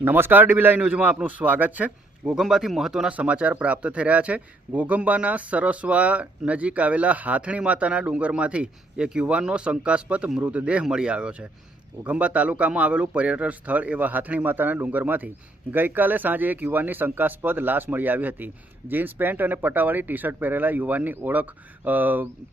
નમસ્કાર ડીબીલાઈ ન્યૂઝમાં આપનું સ્વાગત છે. ઘોગંબાથી મહત્વના સમાચાર પ્રાપ્ત થઈ રહ્યા છે. ઘોગંબાના સરસવા નજીક આવેલા હાથણી માતાના ડુંગરમાંથી એક યુવાનનો શંકાસ્પદ મૃતદેહ મળી આવ્યો છે. ઘોગંબા તાલુકામાં આવેલું પર્યટન સ્થળ એવા હાથણી માતાના ડુંગરમાંથી ગઈકાલે સાંજે એક યુવાનની શંકાસ્પદ લાશ મળી આવી હતી. જીન્સ પેન્ટ અને પટાવાળી ટી શર્ટ પહેરેલા યુવાનની ઓળખ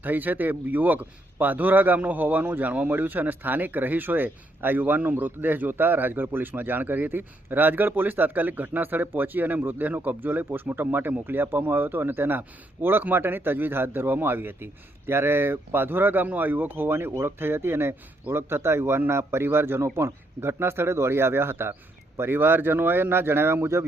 થઈ છે તે યુવક પાધોરા ગામનો હોવાનું જાણવા મળ્યું છે અને સ્થાનિક રહીશોએ આ યુવાનનો મૃતદેહ જોતા રાજગઢ પોલીસમાં જાણ કરી હતી. રાજગઢ પોલીસ તાત્કાલિક ઘટના સ્થળે પહોંચી અને મૃતદેહનો કબજો લઈ પોસ્ટમોર્ટમ માટે મોકલી આપવામાં આવ્યો હતો અને તેના ઓળખ માટેની તજવીજ હાથ ધરવામાં આવી હતી. ત્યારે પાધોરા ગામનો આ યુવક હોવાની ઓળખ થઈ હતી અને ઓળખ થતાં યુવાનના પરિવારજનો પણ ઘટના સ્થળે દોડી આવ્યા હતા. પરિવારજનોએના જણાવ્યા મુજબ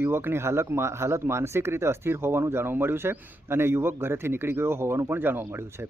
યુવકની હાલત હાલત માનસિક રીતે અસ્થિર હોવાનું જાણવા મળ્યું છે અને યુવક ઘરેથી નીકળી ગયો હોવાનું પણ જાણવા મળ્યું છે.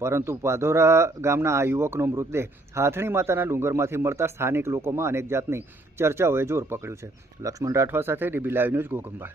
પરંતુ પાધોરા ગામના આ યુવકનો મૃતદેહ હાથણી માતાના ડુંગરમાંથી મળતા સ્થાનિક લોકોમાં અનેક જાતની ચર્ચાઓએ જોર પકડ્યું છે. લક્ષ્મણ રાઠવા સાથે ડીબી લાઈવ ન્યૂઝ ઘોગંબા